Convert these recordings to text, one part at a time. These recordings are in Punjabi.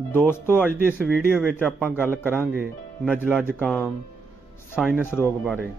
ਦੋਸਤੋ, ਅੱਜ ਦੀ ਇਸ ਵੀਡੀਓ ਵਿੱਚ ਆਪਾਂ ਗੱਲ ਕਰਾਂਗੇ ਨਜ਼ਲਾ ਜ਼ੁਕਾਮ ਸਾਈਨਸ ਰੋਗ ਬਾਰੇ।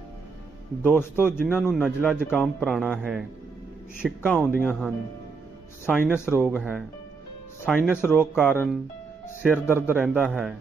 ਦੋਸਤੋ, ਜਿਨ੍ਹਾਂ ਨੂੰ ਨਜ਼ਲਾ ਜ਼ੁਕਾਮ ਪੁਰਾਣਾ ਹੈ, ਛਿੱਕਾਂ ਆਉਂਦੀਆਂ ਹਨ ਸਾਈਨਸ ਰੋਗ ਹੈ। ਸਾਈਨਸ ਰੋਗ ਕਾਰਨ ਸਿਰ ਦਰਦ ਰਹਿੰਦਾ ਹੈ,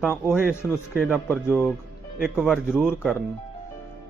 ਤਾਂ ਉਹ ਇਸ ਨੁਸਖੇ ਦਾ ਪ੍ਰਯੋਗ ਇੱਕ ਵਾਰ ਜ਼ਰੂਰ ਕਰਨ।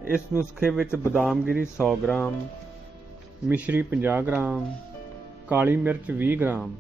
ਇਸ ਨੁਸਖੇ ਵਿੱਚ ਬਦਾਮਗਿਰੀ 100 ਗ੍ਰਾਮ, ਮਿਸ਼ਰੀ 50 ਗ੍ਰਾਮ, ਕਾਲੀ ਮਿਰਚ 20 ਗ੍ਰਾਮ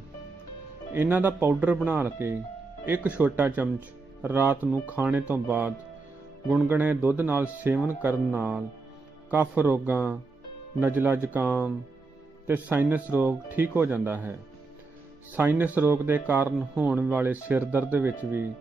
ਇਹਨਾਂ ਦਾ ਪਾਊਡਰ ਬਣਾ ਕੇ ਇੱਕ ਛੋਟਾ ਚਮਚ ਰਾਤ ਨੂੰ ਖਾਣੇ ਤੋਂ ਬਾਅਦ ਗੁਨਗੁਣੇ ਦੁੱਧ ਨਾਲ ਸੇਵਨ ਕਰਨ ਨਾਲ ਕਫ ਰੋਗਾਂ, ਨਜ਼ਲਾ ਜ਼ੁਕਾਮ ਤੇ ਸਾਈਨਸ ਰੋਗ ਠੀਕ ਹੋ ਜਾਂਦਾ ਹੈ। ਸਾਈਨਸ ਰੋਗ ਦੇ ਕਾਰਨ ਹੋਣ ਵਾਲੇ ਸਿਰ ਦਰਦ ਵਿੱਚ ਵੀ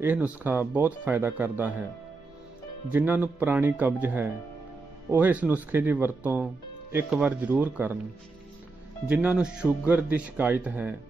ਇਹ ਨੁਸਖਾ ਬਹੁਤ ਫਾਇਦਾ ਕਰਦਾ ਹੈ। ਜਿਨ੍ਹਾਂ ਨੂੰ ਪੁਰਾਣੀ ਕਬਜ਼ ਹੈ, ਉਹ ਇਸ ਨੁਸਖੇ ਦੀ ਵਰਤੋਂ ਇੱਕ ਵਾਰ ਜ਼ਰੂਰ ਕਰਨ। ਜਿਨ੍ਹਾਂ ਨੂੰ ਸ਼ੂਗਰ ਦੀ ਸ਼ਿਕਾਇਤ ਹੈ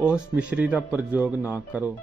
ਉਸ ਮਿਸ਼ਰੀ ਦਾ ਪ੍ਰਯੋਗ ਨਾ ਕਰੋ।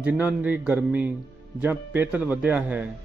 ਜਿਨ੍ਹਾਂ ਦੀ ਗਰਮੀ ਜਾਂ ਪੇਤਲ ਵਧਿਆ ਹੈ,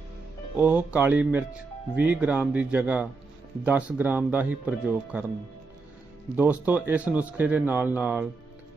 ਉਹ ਕਾਲੀ ਮਿਰਚ 20 ਗ੍ਰਾਮ ਦੀ ਜਗ੍ਹਾ 10 ਗ੍ਰਾਮ ਦਾ ਹੀ ਪ੍ਰਯੋਗ ਕਰਨ। ਦੋਸਤੋ, ਇਸ ਨੁਸਖੇ ਦੇ ਨਾਲ ਨਾਲ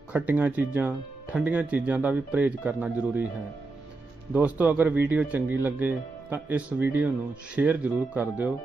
ਖੱਟੀਆਂ ਚੀਜ਼ਾਂ, ਠੰਡੀਆਂ ਚੀਜ਼ਾਂ ਦਾ ਵੀ ਪਰਹੇਜ਼ ਕਰਨਾ ਜ਼ਰੂਰੀ ਹੈ। ਦੋਸਤੋ, ਅਗਰ ਵੀਡੀਓ ਚੰਗੀ ਲੱਗੇ ਤਾਂ ਇਸ ਵੀਡੀਓ ਨੂੰ ਸ਼ੇਅਰ ਜ਼ਰੂਰ ਕਰ ਦਿਓ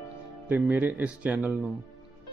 ਤੇ ਮੇਰੇ ਇਸ ਚੈਨਲ ਨੂੰ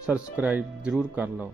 ਸਬਸਕ੍ਰਾਈਬ ਜ਼ਰੂਰ ਕਰ ਲਓ।